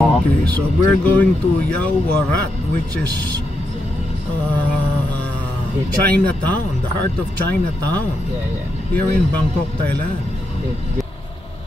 Okay, so we're going to Yaowarat, which is uh, Chinatown, the heart of Chinatown, Yeah, yeah. here in Bangkok, Thailand.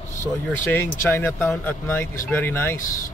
So you're saying Chinatown at night is very nice,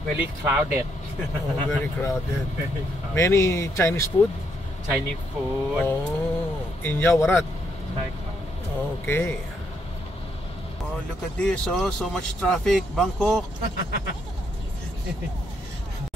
very crowded. oh, very crowded. Very crowded. Many Chinese food. Chinese food. Oh, in Yaowarat. Thai. Okay. Oh, look at this! Oh, so much traffic, Bangkok.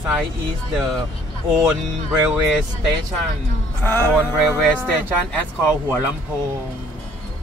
Side is the own railway station. Ah. Own railway station as called Hua Lamphong.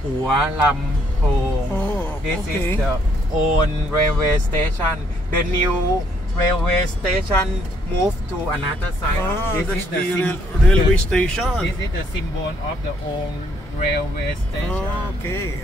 Hua Lamphong. Oh, This okay. is the own railway station. The new railway station moved to another side. Ah, this is the, the, railway the- station. This is the symbol of the old railway station. Oh, okay.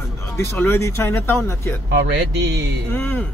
Oh, this already Chinatown, not yet. Already, Mm.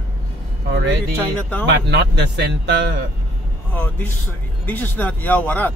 already, Chinatown? but not the center. Oh, this this is not Yaowarat.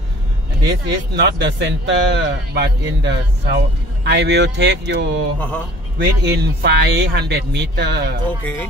This is not the center, but in the south. I will take you Uh huh. within 500 meter. Okay.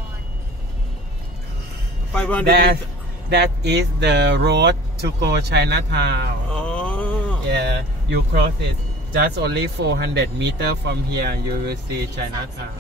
500 That meter. that is the road to go Chinatown. Oh. Yeah, you cross it. Just only 400 meter from here, you will see Chinatown.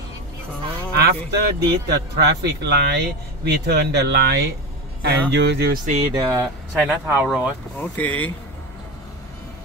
Oh, okay. After this, the traffic light, we turn the light, and you you see the Chinatown road. Okay.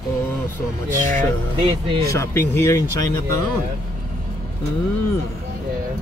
Oh, so much Yeah, uh, this is shopping here in Chinatown. Yeah, Mm. yeah.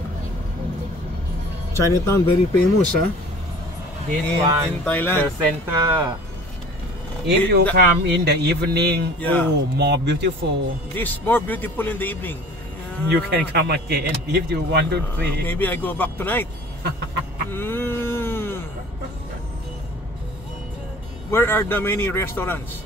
Chinatown very famous, huh? This In- one, in Thailand. the center. If The- you the- come in the evening, Yeah. oh, more beautiful. This more beautiful in the evening. You can come again if you want to see. Maybe I go back tonight. mm. Where are the many restaurants?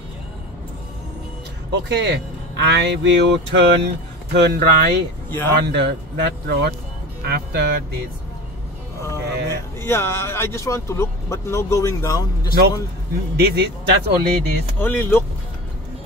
Okay, I will turn turn right Yeah. on the that road after this. Yeah. yeah, I just want to look, but no going down. Just No, only, this is that's only this. only look.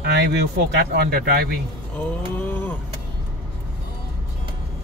I will focus on the driving. Oh,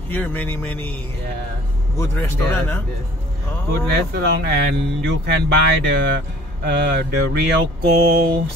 here many many Yeah. good restaurant, Yes, huh? yes. Oh. Good restaurant, and you can buy the uh, the real gold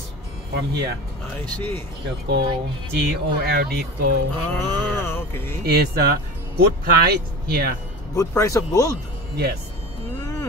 from here. I see. The gold, G O L D gold. Ah, okay. Is a good price here. Good price of gold. Yes,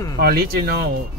Mm. original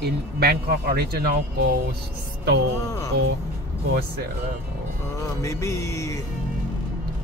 in Bangkok. Original gold store. Ah. Gold, gold seller. Uh, maybe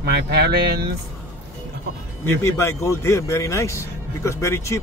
My parents. maybe buy gold here. Very nice because very cheap.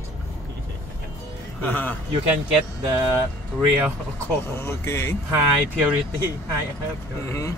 Uh-huh. You can get the real gold. Okay. High purity. High purity. Mhm.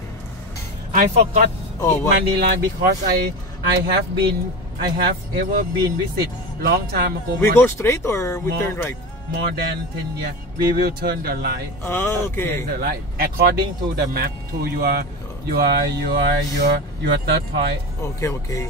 I forgot Oh? Manila because I I have been I have ever been visit long time ago. We go straight or we more- turn right? More than ten years. We will turn the light. Ah, okay. The light according to the map to your your your your your third point. Okay, okay.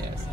Yes.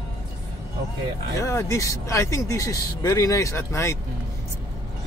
Okay. I, Yeah, this I think this is very nice at night.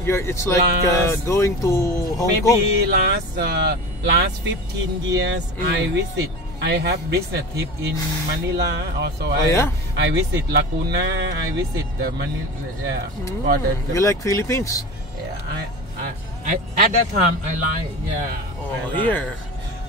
You're, it's like uh, going to Hong Kong. Maybe last uh, last 15 years Mm. I visit I have business trip in Manila also Oh, I yeah? I visit Laguna I visit the Manila yeah mm. or the, the- You like Philippines? yeah, I, I, I at that time I like yeah Oh, like here.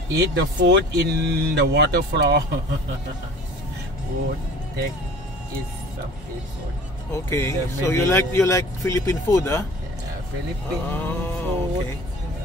eat the food in the water floor would take eat some eat food Okay. The So you like you like Philippine food, huh? yeah, Philippine Oh, food okay.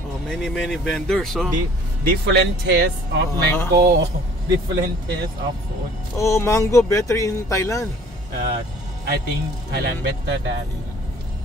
Oh, many many vendors. Oh, Di- different taste of Uh-huh. mango, different taste of food. oh mango better in Thailand. Uh, I think Thailand better than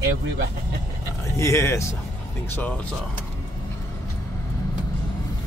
everywhere. Yes, I think so also.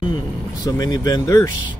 Hmm, so many vendors.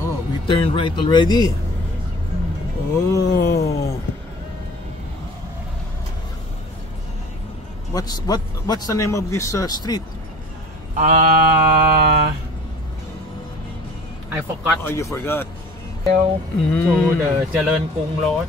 Oh, we turned right already. Oh. What's what what's the name of this uh, street? Uh, I forgot Oh, you forgot. to Mm. the Jalan Kung Road.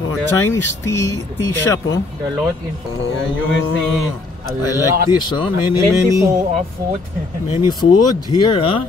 Oh, The- Chinese tea tea The- shop, oh. The road in yeah, you will see a I like this, oh. Many, many- full of food. Many food here, huh?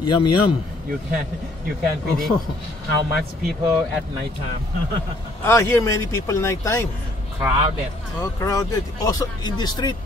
Yeah, Yum yum. you can you can predict Oh. how much people at night time. Ah, here many people nighttime. Crowded. Oh, crowded. Also in the street.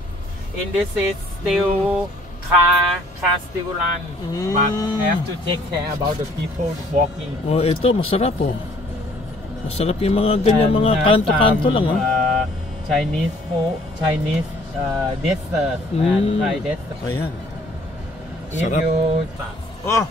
In this is still car car still run, but Mm. have to take care about the people walking. Oh, ito masarap oh. Masarap yung mga ganyan And mga have kanto-kanto lang oh. uh, Chinese food, Chinese uh, dessert and Mm. Thai dessert. Ayan. If Sarap. you, Oh,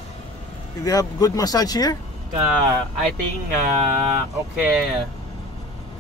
they have good massage here? uh, I think uh, okay,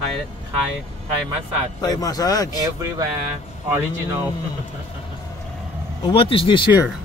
Thai Thai Thai massage. Thai massage. everywhere original. Oh, what is this here?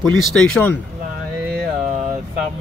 Police station like uh, some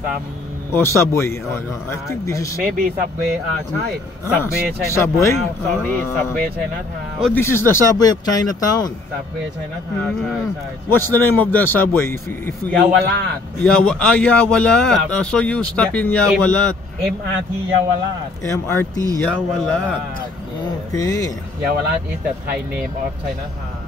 some. Or subway? Oh, no. I uh, think this is maybe subway. Uh, Chai Ah, subway Chinatown. subway? Sorry, Ah. subway Chinatown. Oh, this is the subway of Chinatown. Subway Chinatown. Chai, Mm. Chai, Chai. What's the name of the subway? If if you, Yawalat. Yawa, ah, Yawalat. Oh, so you stop in M- Yawalat. MRT Yawalat. MRT Yawalat. yes. Okay. Yawalat is the Thai name of Chinatown.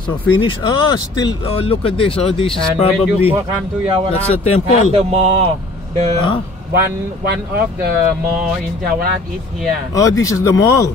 So finish. Oh, still. Oh, look at this. Oh, this is And when probably. you come to Yawalat, That's a temple. have the mall. The Huh? one one of the mall in Yawalat is here. Oh, this is the mall.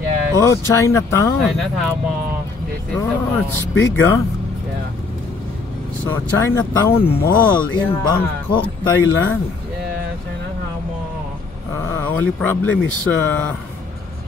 Yes. Oh, Chinatown. Chinatown Mall. This is the Oh, mall. it's big, huh? Yeah. So Chinatown Mall in Yeah. Bangkok, Thailand. Yeah, Chinatown Mall. Uh, only problem is uh,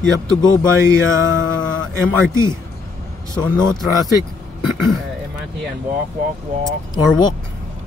you have to go by uh, MRT, so no traffic uh, MRT and walk, walk, walk. or walk.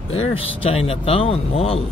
There's Chinatown Mall.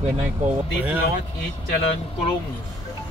When I go, this yeah. road is Charoen Krung.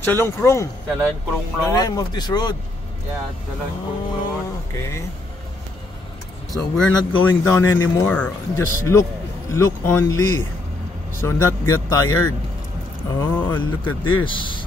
Chalong Krung, Charoen Krung the Road. name of this road. Yeah, Charoen Krung oh, Road. Okay. So we're not going down anymore. Just look, look only. So not get tired. Oh, look at this.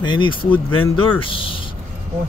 Many food vendors. Oh,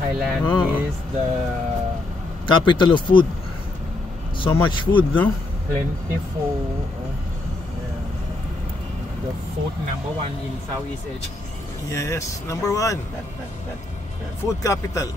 Thailand Oh. is the Capital of food. So much food, no? Plenty for uh, The food number one in Southeast Asia. Yes, number one. food capital.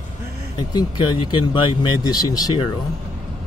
I think uh, you can buy medicines here oh,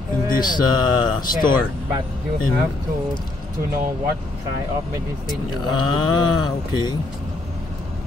in uh, this uh, store. But you have to, to know what kind of medicine you want Ah, okay.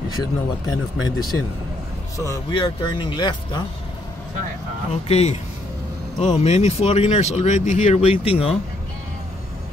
You should know what kind of medicine. So we are turning left, huh? Okay. Oh, many foreigners already here waiting, oh.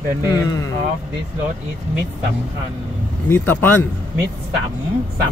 The name hmm. of this lot is Mitsampan. Mitapan? Mitsam.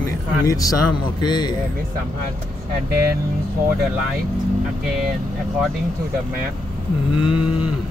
Mit Mitsam, okay. Yeah, Mitsampan. And then for the light again according to the map. Hmm.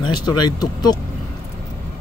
Nice to ride tuk-tuk.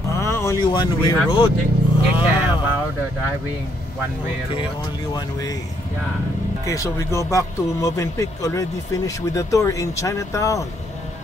Ah, only one-way road. take, take ah. care about the driving one way okay, road. only one way. Yeah. Okay, so we go back to Movenpick. Already finished with the tour in Chinatown.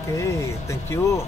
Okay, thank you.